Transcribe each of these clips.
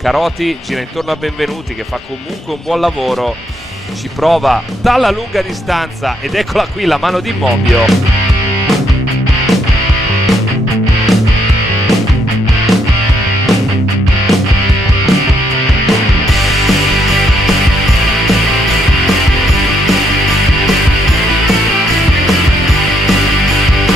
Caroti gira intorno a Benvenuti che fa comunque un buon lavoro. Ci prova dalla lunga distanza ed eccola qui la mano di Mobbio.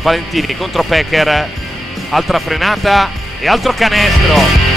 Valentini contro Pecker, altra frenata e altro canestro.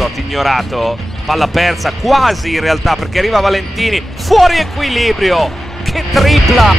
Gazzotti ignorato, palla persa quasi in realtà perché arriva Valentini, fuori equilibrio, che tripla!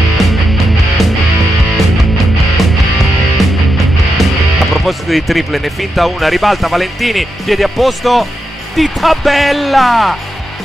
proposito di triple, ne finta una, ribalta Valentini, piedi a posto di tabella!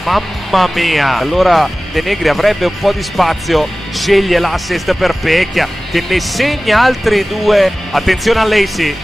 Mamma mia! Allora De Negri avrebbe un po' di spazio, sceglie l'assist per Pecchia che ne segna altri due. Attenzione a Lacey.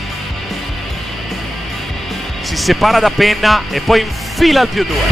Si separa da Penna e poi infila il più due.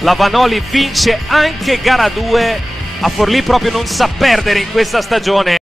La Vanoli vince anche gara 2. A Forlì proprio non sa perdere in questa stagione.